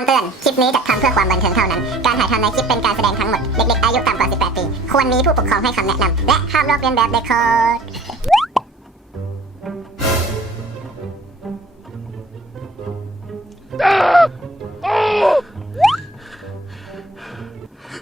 คำเตือน คลิปนี้จัดทำเพื่อความบันเทิงเท่านั้น การถ่ายทำในคลิปเป็นการแสดงทั้งหมด เด็กๆ อายุต่ำกว่า 18 ปี ควรมีผู้ปกครองให้คำแนะนำ และห้ามลอกเลียนแบบเด็ดขาด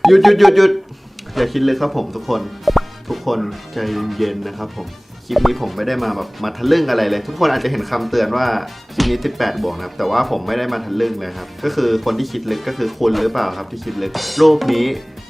หยุดหยุดหยุดหยุดอย่าคิดเลยครับผมทุกคน ทุกคนใจเย็นๆนะครับผม คลิปนี้ผมไม่ได้มาแบบมาทะลึ่งอะไรเลย ทุกคนอาจจะเห็นคำเตือนว่าคลิปนี้ 18 บวกนะครับ แต่ว่าผมไม่ได้มาทะลึ่งเลยครับ ก็คือคนที่คิดลึกก็คือคุณหรือเปล่าครับที่คิดลึก รูปนี้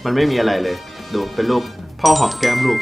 มันไม่มีอะไรเลย ดูเป็นรูปพ่อหอมแก้มลูก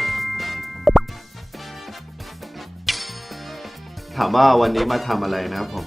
ถามว่าวันนี้มาทำอะไรนะครับผม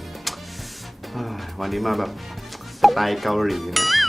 วันนี้มาแบบสไตล์เกาหลีนะ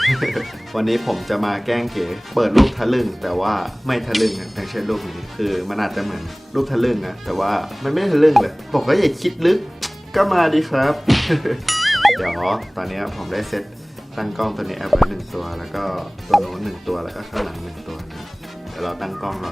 วันนี้ผมจะมาแกล้งเก๋ เปิดรูปทะลึ่ง แต่ว่าไม่ทะลึ่งนะอย่างเช่นรูปนี้คือมันอาจจะเหมือนรูปทะลึ่งนะแต่ว่ามันไม่ทะลึ่งเลยบอกว่าอย่าคิดลึกก็มาดีครับ เดี๋ยวตอนนี้ผมได้เซตตั้งกล้องตัวนี้แอปไว้หนึ่งตัว แล้วก็ตัวโน้นหนึ่งตัวแล้วก็ข้างหลังหนึ่งตัวนะเดี๋ยวเราตั้งกล้องรอ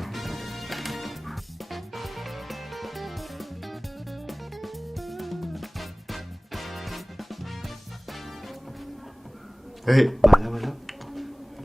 เฮ้ย มาแล้วมาแล้ว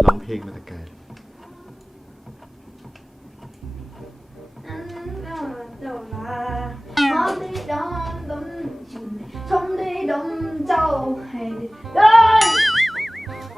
ร้องเพลงมาแต่ไกล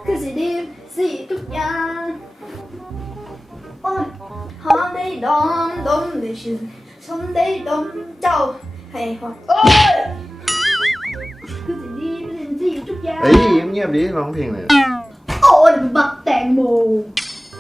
คือสีดีสีทุกอย่างโอ้ยหอมได้ดมดมได้ชื่นชมได้ดมเจ้าให้หอมโอ้ยคือสีดี เป็นสีทุกอย่างเฮ้ยเงียบๆดิร้องเพลงเลยโอ้ยบักแตงโม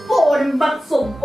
โอ้ยบักสมโอ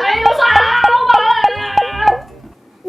ไดโนเสาร์มาแล้ว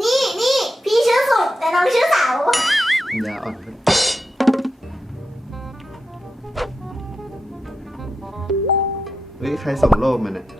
นี่นี่พี่ชื่อสุดแต่น้องชื่อเสาปัญญาอ่อนไปเฮ้ยใครส่งโลกมันอะโ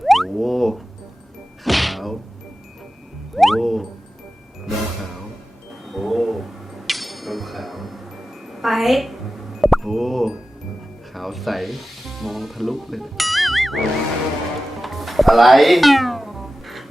อะไร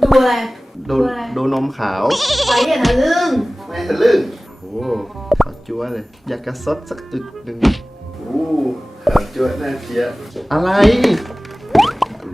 ดูอะไรดูดูอะไร ดูนมขาว ไปอย่าทะลึ่งไม่ทะลึ่งโอ้ขาวจั๊วเลย อยากกระซดสักอึกหนึ่งโอ้ขาวจั๊วน่าเชียอะไร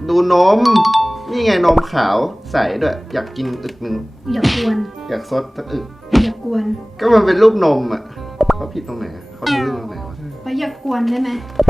ดูนม นี่ไงนมขาวใสด้วย อยากกินอึกหนึ่ง อย่ากวน อยากซดสักอึก อย่ากวนก็มันเป็นรูปนมอะเขาผิดตรงไหนอะเขาทะลึ่งตรงไหนวะ ไปอย่ากวนได้ไหม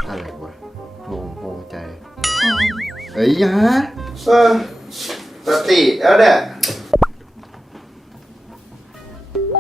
อะไรวะงงงงใจ เฮ้ยอยาเออสติแล้วเนี่ย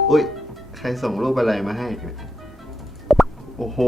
อุ้ย ใครส่งรูปอะไรมาให้เนี่ยโอ้โห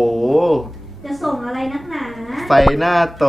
จะส่งอะไรนักหนาไฟหน้าโต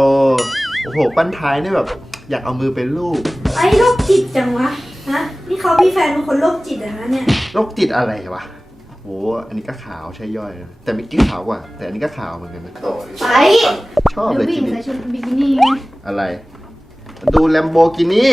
โอ้โห ปั้นท้ายนี่แบบ อยากเอามือเป็นรูปไอ้โรคจิตจังวะ ฮะ นี่เขาพี่แฟนเป็นคนโรคจิตเหรอฮะเนี่ย โรคจิตอะไรวะโห อันนี้ก็ขาวใช่ย่อยนะ แต่เมื่อกี้ขาวกว่า แต่อันนี้ก็ขาวเหมือนกันนะไปชอบเดี๋เลยยวผู้หทีญิงนี้ใส่ชุดบิกินี่ไงอะไร ดูแลมโบกินี่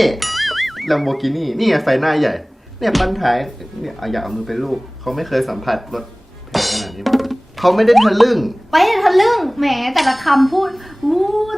แลมโบกินี่นี่ไงไฟหน้าใหญ่ เนี่ยปั้นท้ายเนี่ยเอาอยากเอามือเป็นรูปเขาไม่เคยสัมผัสรถแพงขนาดนี้มาก่อนเขาไม่ได้ทะลึ่ง ไปอย่าทะลึ่งแหมแต่ละคำพูดอู้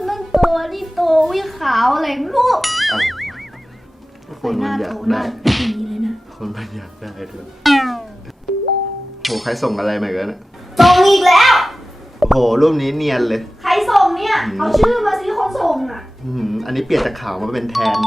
นั่นโตนี่โตวิขาวอะไรไม่รู้อะไรวะคนมันอยากหน้าได้ดีเลยนะ คนมันอยากได้ด้วย โหใครส่งอะไรมาอีกันนะส่งอีกแล้ว โอ้โหรูปนี้เนียนเลย ใครส่งเนี่ยอืมเอาชื่อมาสิคนส่งอะ อื้อหืออันนี้เปลี่ยนจากขาวมาเป็นแทน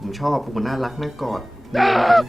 ผมชอบผมน่ารักน่ากอดเนียนจัง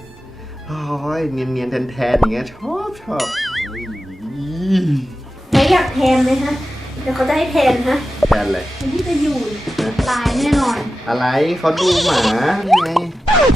โอ้ยเนียนเนียนแทนแทนๆอย่างเงี้ยชอบชอบเฮ้ยไม่อยากแทนเลยฮะ เดี๋ยวเขาจะให้แทนฮะแทนเลย คนที่จะอยู่ตายแน่นอน อะไรเขาดูหมานี่ไง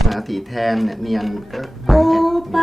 หมาสีแทนเนี่ยเนียนก็หมาโอ้แอบไป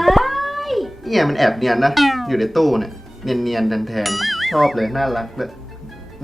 เนี่ยมันแอบเนียนนะ อยู่ในตู้เนี่ย เนียนเนียนแทนแทนๆชอบเลยน่ารักเลย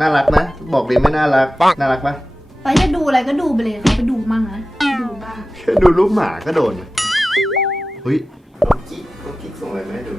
น่ารักนะบอกเลยไม่น่ารัก น่ารักปะไปจะดูอะไรก็ดูไปเลยเขาไปดูมั่งนะดูบ้างแค่ดูรูปหมาก็โดนเฮ้ยน้องกิ๊กน้องกิ๊กส่งอะไรมาให้ดู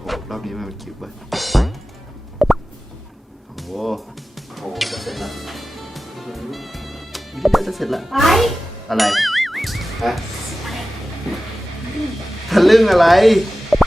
โอ้โหรอบนี้มันเป็นกิ๊กป่ะโอ้โหโอ้โหจะเสร็จแล้วนี่จะเสร็จแล้วไปอะไรฮะทะลึ่งอะไร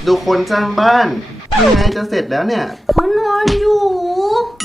ดูคนสร้างบ้านนี่ไงจะเสร็จแล้วเนี่ย เขานอนอยู่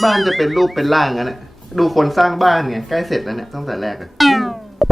บ้านจะเป็นรูปเป็นร่างงั้นน่ะดูคนสร้างบ้านไงใกล้เสร็จแล้วเนี่ยตั้งแต่แรกอะ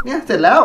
เนี่ยเสร็จแล้ว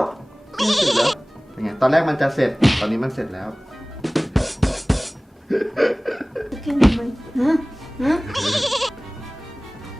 เนี่ยเสร็จแล้วเป็นไงตอนแรกมันจะเสร็จตอนนี้มันเสร็จแล้วแค่ไหนไหมฮะฮะ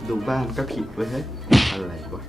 ดูบ้านก็ผิดเว้ยเฮ้ยอะไรวะ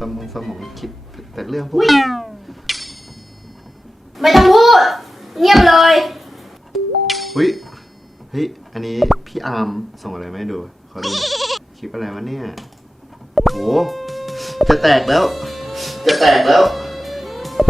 สมองสมองคิดแต่เรื่องพวกอุ๊ยไม่ต้องพูด เงียบเลย อุ้ยเฮ้ย อันนี้พี่อาร์มส่งอะไรมาให้ดู ขอดูหน่อยคลิปอะไรวะเนี่ยโห จะแตกแล้ว จะแตกแล้ว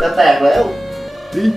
จะแตกแล้วเฮ้ย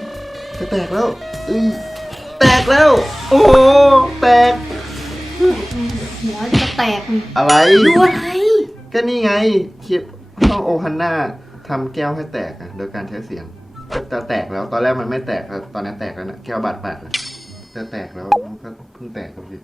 จะแตกแล้วเอ้ยแตกแล้ว โอ้โหแตก หัวจะแตกอะไร ดูอะไรก็นี่ไงคลิปห้องโอฮันน่าทำแก้วให้แตกอะโดยการใช้เสียงก็จะแตกแล้วตอนแรกมันไม่แตกแล้วตอนนี้แตกแล้วนะแก้วบาดปากแล้ว จะแตกแล้วมันก็เพิ่งแตกครับพี่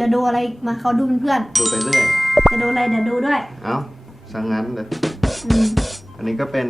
จะดูอะไรอีกมาเขาดูเป็นเพื่อน ดูไปเรื่อย จะดูอะไรเดี๋ยวดูด้วย เอ้าสังงั้นเลยอืมอันนี้ก็เป็น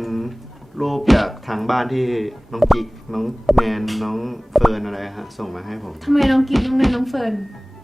รูปจากทางบ้านที่น้องกิกน้องแนนน้องเฟิร์นอะไรฮะ ส่งมาให้ผมทำไมน้องกิ๊กน้องเนยน้องเฟิร์น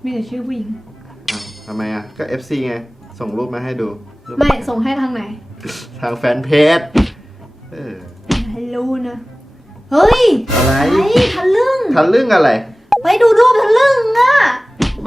มีแต่ชื่อผู้หญิงอ้าวทำไมอะ ก็ FC ไง ส่งรูปมาให้ดูรูปไม่ส่งให้ทางไหนทางแฟนเพจเออ ให้รู้นะ เฮ้ยอะไรไอ้ทะลึ่ง ทะลึ่งอะไร ไปดูรูปทะลึ่งอะ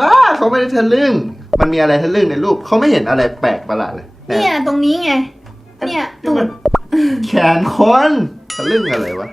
บ้าเขาไม่ได้ทะลึ่ง มันมีอะไรทะลึ่งในรูปเขาไม่เห็นอะไรแปลกประหลาดเลยเนี่ยตรงนี้ไง เนี่ยตูดแขนคนทะลึ่งอะไรวะ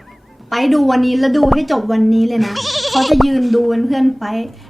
ไปดูวันนี้แล้วดูให้จบวันนี้เลยนะเขาจะยืนดูเป็นเพื่อนไป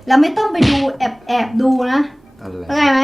แล้วไม่ต้องไปดูแอบแอบดูนะอะไรเข้าใจไหม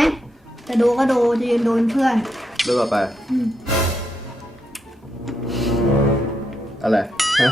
จะดูก็ดูจะยืนดูเป็นเพื่อนรูปต่อไปอืมอะไร ฮะ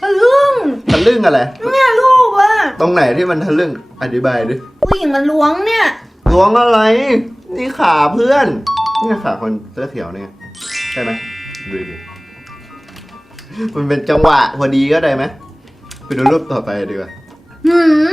ทะลึ่งทะลึ่งอะไร เนี่ยรูปอะตรงไหนที่มันทะลึ่ง อธิบายดิผู้หญิงมันล้วงเนี่ยล้วงอะไร นี่ขาเพื่อน นี่ขาคนเสื้อเขียวเนี่ยใช่ไหมดูดิ มันเป็นจังหวะพอดีก็ได้ไหมไปดูรูปต่อไปดีกว่า หืม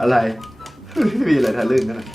อะไร ไม่มีอะไรทะลึ่งกันนะ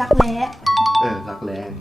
รักแร้เออรักแร้ไง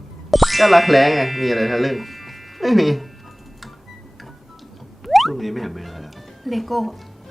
ก็รักแร้ไง มีอะไรทะลึ่ง ไม่มีรูปนี้ไม่เห็นเป็นอะไรเลยเลโก้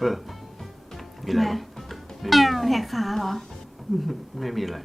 เออ มีอะไรทำไมวะไม่มี มันแหกขาเหรอ ไม่มีอะไร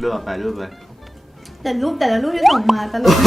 รูปต่อไปรูปไปแต่รูปแต่ละรูปที่ส่งมาตลก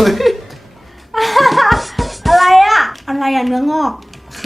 อะไรอะอะไรอะเนื้องอก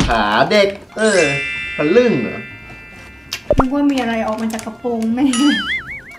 ขาเด็ก เออทะลึ่งเหรอ นึกว่ามีอะไรออกมาจากกระโปรงแม่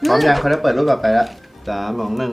พร้อมยังเขาได้เปิดรูปต่อไปแล้วสามสองหนึ่ง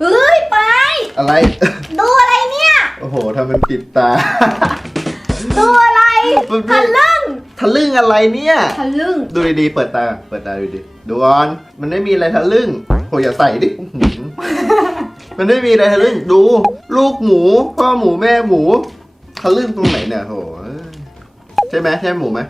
เฮ้ยไป อะไร ดูอะไรเนี่ย โอ้โหทำมันปิดตา ดูอะไรมันไม่ทะลึ่งทะลึ่งอะไรเนี่ย ทะลึ่งดูดีๆ เปิดตา เปิดตาดูดีดูก่อน มันไม่มีอะไรทะลึ่งโหอย่าใส่ดิอื้อหือมันไม่มีอะไรทะลึ่ง ดู ลูกหมู พ่อหมูแม่หมู ทะลึ่งตรงไหนเนี่ยโหเอ้ยใช่ไหมใช่หมูไหม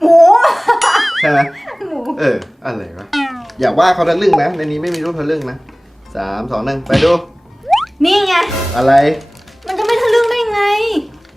หมู ใช่ไหม หมูเออ อะไรวะ อย่าว่าเขาทะลึ่งนะ ในนี้ไม่มีรูปทะลึ่งนะสามสองหนึ่งไปดู นี่ไง อะไร มันจะไม่ทะลึ่งได้ไง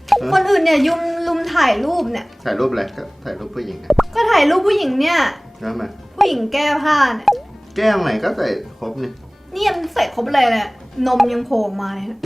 เออคนอื่นเนี่ยยุมลุมถ่ายรูปเนี่ย ถ่ายรูปอะไรก็ถ่ายรูปผู้หญิงอะก็ถ่ายรูปผู้หญิงเนี่ย แล้วมาผู้หญิงแก้ผ้าเนี่ยแก้มไหนก็ใส่ครบนี่นี่ยังใส่ครบเลยแหละนมยังโผล่ออกมาเลยนะ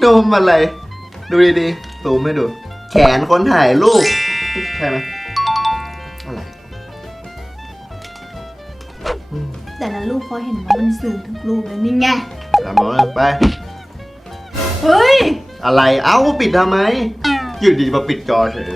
โดมอะไร ดูดีๆซูมให้ดู แขนคนถ่ายรูป ใช่ไหม แต่ละรูปเขาเห็นว่ามันสื่อทุกรูปเลยนี่ไงสามมองเลยไป เฮ้ย อะไรเอ้าปิดทำไมอยู่ดีมาปิดจอเฉย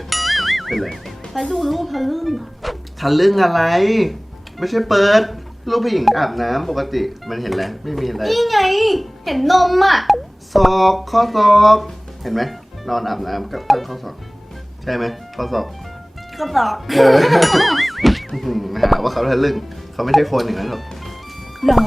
เป็นไรไปดูรูปทะลึ่งอะทะลึ่งอะไร ไม่ใช่เปิด รูปผู้หญิงอาบน้ำปกติมันเห็นแล้วไม่มีอะไร นี่ไง เห็นนมอะ ศอกข้อศอกเห็นไหมนอนอาบน้ำก็ตั้งข้อศอกใช่ไหมข้อศอก ก็ตอก เอออื้อหือหาว่าเขาทะลึ่งเขาไม่ใช่คนอย่างนั้นหรอกเหรอ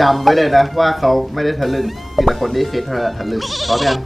จำไว้เลยนะ ว่าเขาไม่ได้ทะลึ่งมีแต่คนที่คิดเท่านั้นทะลึ่งพร้อมยัง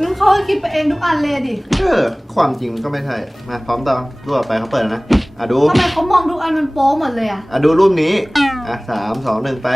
งั้นเขาคิดไปเองทุกอันเลยดิเออความจริงมันก็ไม่ใช่มาพร้อมต่อรูปต่อไปเขาเปิดแล้วนะอะดูทำไมเขามองทุกอันมันโป๊หมดเลยอะอะดูรูปนี้อะสามสองหนึ่งไป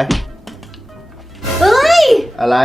เอ้ยอะไร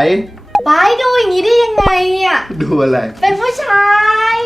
ไปดูอย่างนี้ได้ยังไงอะดูอะไร เป็นผู้ชาย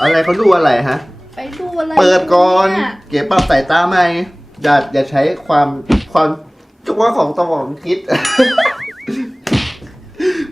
อะไรเขาดูอะไรฮะ ไปดูอะไรเปิดก่อนเนี่ยเก็บปรับสายตาใหม่อย่าอย่าใช้ความความ จุกว่าของสมองคิด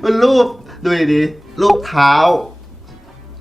มันรูปดูดีๆรูปเท้า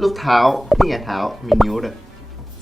รูปเท้า นี่ไงเท้า มีนิ้วด้วย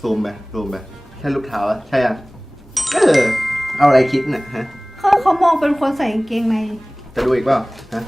ซูมไปซูมไปใช่รูปเท้าอะใช่ยังเออเอาอะไรคิดเนี่ยฮะเขาเขามองเป็นคนใส่กางเกงในจะดูอีกเปล่าฮะ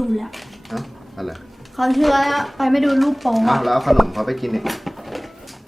ดูแล้วเอ้าอะไรเขาเชื่อแล้วไปไม่ดูรูปโป๊อ้าอะวแล้วเอาขนมเขาไปกินอีก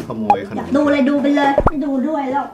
ขโมยขอนยากมดูเลยดูไปเลย ไม่ดูด้วยแล้ว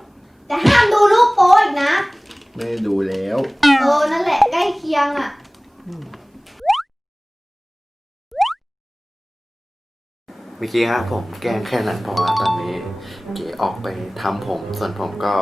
แต่ห้ามดูรูปโป๊อีกนะ ไม่ได้ดูแล้ว เออนั่นแหละใกล้เคียงอะ เมื่อกี้ฮะผมแกล้งแค่นั้นเพราะว่าตอนนี้เก๋ออกไปทำผม ส่วนผมก็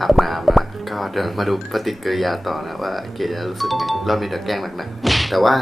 อาบน้ำนะก็เดินมาดูปฏิกิริยาต่อนะว่าเก๋จะรู้สึกไงรอบนี้เดี๋ยวแกล้งหนักๆแต่ว่า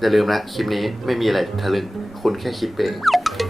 อย่าลืมนะคลิปนี้ไม่มีอะไรทะลึ่งคุณแค่คิดไปเอง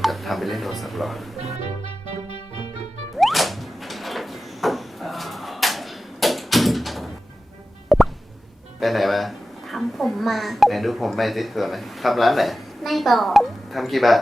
จะทำไปเล่นโทรศัพท์รอ ไปไหนมาทำผมมาไหนดูผมไปสิสวยไหมทำร้านไหนไม่บอกทำกี่บาท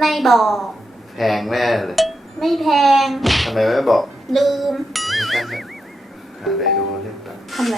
ไม่บอก แพงแน่เลยไม่แพง ทำไมไม่บอกลืมหาไปดูเรื่องต่อทำอะไร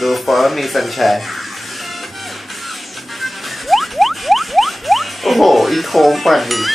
ดูฟอร์มีสัญชัยโอ้โห อีโทมปั่นอีก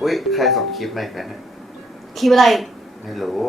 อุ้ยใครส่งคลิปมาอีกแล้วเนะคิดอะไร ไม่รู้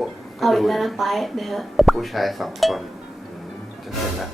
เอาอีกดูแล้วนะไปเดี๋ยวผู้ชายสองคนอืมจะเสร็จละ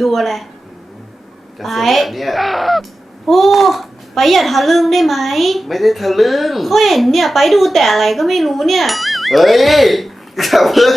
ดูอะไร อืมจะเสร็จแล้วเนี่ยโอ้ไปอย่าทะลึ่งได้ไหมไม่ได้ทะลึ่งเขาเห็นเนี่ยไปดูแต่อะไรก็ไม่รู้เนี่ยเฮ้ยอย่าเพิ่ง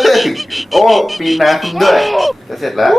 โอ้มีน้ำด้วย จะเสร็จแล้ว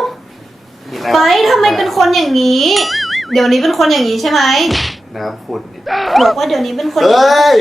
มีน้ำไปทำไมเป็นคนอย่างนี้ เดี๋ยวนี้เป็นคนอย่างนี้ใช่ไหมน้ำขุ่นนี่บอกว่าเดี๋ยวนี้เป็นคนเฮ้ย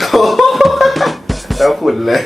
โอ้แล้วขุ่นเลย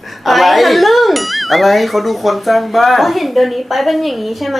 ไป อะไร ทะลึ่งอะไรเขาดูคนสร้างบ้านเขาเห็นเดี๋ยวนี้ไปเป็นอย่างนี้ใช่ไหม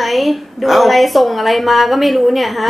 ดูเอ้า อะไรส่งอะไรมาก็ไม่รู้เนี่ยฮะ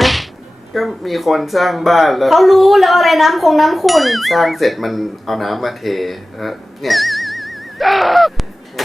ก็มีคนสร้างบ้านแล้ว เขารู้แล้วอะไรน้ำคงน้ำขุ่นสร้างเสร็จมันเอาน้ำมาเทแล้วเนี่ย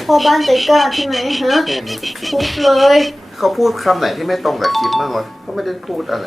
พ่อบ้านใจกล้าใช่ไหมฮะแค่นี้ทุบเลย เขาพูดคำไหนที่ไม่ตรงกับคลิปบ้างวะเขาไม่ได้พูดอะไร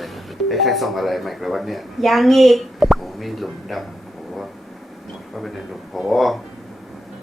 ไอ้ใครส่งอะไรมาอีกแล้ววะเนี่ยยังอีกโอ้มีหลุมดำโอ้หมดเข้าไปในหลุมโอ้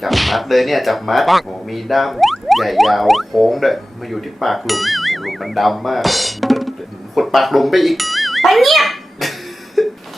จับมัดเลยเนี่ยจับมัดโอ้มีด้ามใหญ่ยาวโค้งด้วยมาอยู่ที่ปากหลุมหลุมมันดำมากขุดปากหลุมไปอีกไปเนี่ย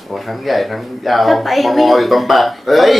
โอ้ทั้งใหญ่ทั้งยาวถ้าไปมไม่ออยู่ตรงปากเอ้ย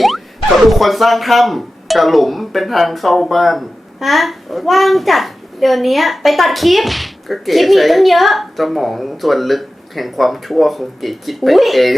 เขาดูคนสร้างถ้ำกับหลุมเป็นทางเข้าบ้านฮะว่างจัดเดี๋ยวนี้ไปตัดคลิปก็เก๋คลิปมีใช้ตั้งเยอะสมองส่วนลึกแห่งความชั่วของเก๋คิดไปอุ๊ยเอง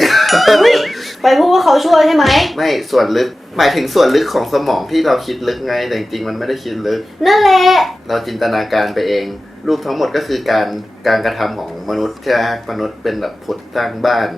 อุ๊ยไปพูดว่าเขาช่วยใช่ไหมไม่ส่วนลึก หมายถึงส่วนลึกของสมองที่เราคิดลึกไงแต่จริงๆมันไม่ได้คิดลึก นั่นแหละ เราจินตนาการไปเอง รูปทั้งหมดก็คือการการกระทำของมนุษย์ใช่ไหมมนุษย์เป็นแบบผุดสร้างบ้าน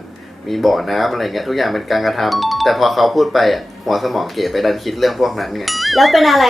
มีบ่อน้ำอะไรเงี้ยทุกอย่างเป็นการกระทำแต่พอเขาพูดไปอะหัวสมองเก๋ไปดันคิดเรื่องพวกนั้นไง แล้วเป็นอะไร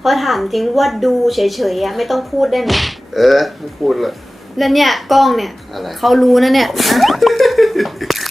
เขาถามจริงว่าดูเฉยๆอะไม่ต้องพูดได้ไหมเออไม่พูดเลยแล้วเนี่ยกล้องเนี่ยอะไรเขารู้นะเนี่ยนะ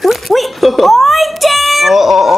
อุ้ยอุ้ยโอ๊ยเจ็บ โอ้โอ้โอ้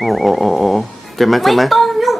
โอ้โอ้โอ้โอ้เจ็บไหมเจ็บไหม ไม่ต้องยุ่ง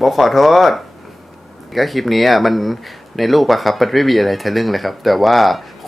บอกขอโทษ ก็คลิปนี้อะมันในรูปอะครับมันไม่มีอะไรทะลึ่งเลยครับ แต่ว่า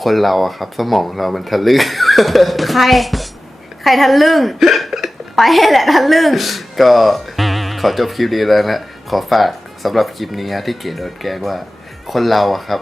คนเราอะครับ สมองเรามันทะลึ่ง ใคร ใครทันลึ่ง ไปให้แหละทันลึ่ง ก็ขอจบคลิปนี้แล้วนะ ขอฝากสำหรับคลิปนี้นะที่เก๋โดนแกล้งว่า คนเราอะครับ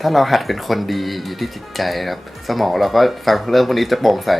ถ้าเราหัดเป็นคนดีอยู่ที่จิตใจครับ สมองเราก็ฟังเรื่องพวกนี้จะโปร่งใส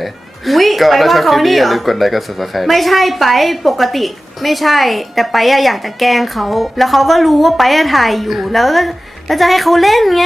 อุ้ยก็ไปถ้าชว่าอบคเขาลิปนี้นี่อเหรย่าอลืมกดไลค์กด subscribe ไม่ใช่ไปปกติไม่ใช่ แต่ไปอะอยากจะแกล้งเขา แล้วเขาก็รู้ว่าไปอะถ่ายอยู่ แล้วก็แล้วจะให้เขาเล่นไง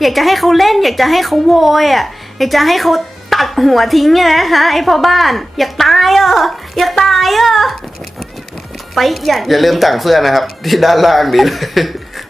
อยากจะให้เขาเล่น อยากจะให้เขาโวยอะอยากจะให้เขาตัดหัวทิ้งไงฮะไอพ่อบ้าน อยากตายเหรออยากตายเหรอไปอย่าอย่าลืมสั่งเสื้อนะครับ ที่ด้านล่างนี้เลย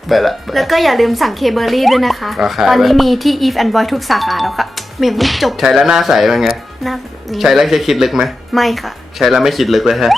ไปละไปแล้วก็อย่าลืมสั่งเคเบอรี่ด้วยนะคะราคาตอนนี้มีที่ Eve and Boy ทุกสาขาแล้วค่ะเมมไม่จบ ใช้แล้วหน้าใสเป็นไง หน้า นี้ใช้แล้วจะคิดลึกไหมไม่ค่ะ ใช้แล้วไม่คิดลึกเลยฮะ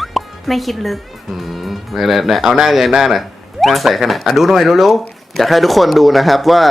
ไม่คิดลึกอืมไหนไหนเอาหน้าเงยหน้าหน่อยหน้าใสขนาดอะดูหน่อยเร็วๆอยากให้ทุกคนดูนะครับว่า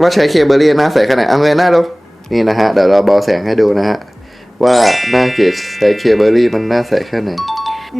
ว่าใช้เคเบิลลี่หน้าใสขนาดเอาเงยหน้าดูนี่นะฮะเดี๋ยวเราเบาแสงให้ดูนะฮะว่าหน้าเกจใช้เคเบิลลี่มันหน้าใสแค่ไหน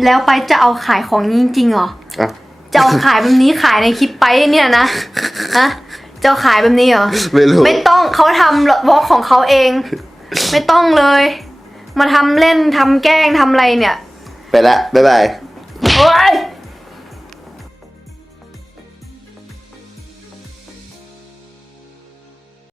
แล้วไปจะเอาขายของนี้จริงๆเหรออะจะเอาขายแบบนี้ขายในคลิปไปเนี่ยนะฮะจะเอาขายแบบนี้เหรอไม่รู้ไม่ต้องเขาทำวอล์กของเขาเอง ไม่ต้องเลย มาทำเล่นทำแกล้งทำอะไรเนี่ย ไปละ บ๊ายบาย โอ๊ย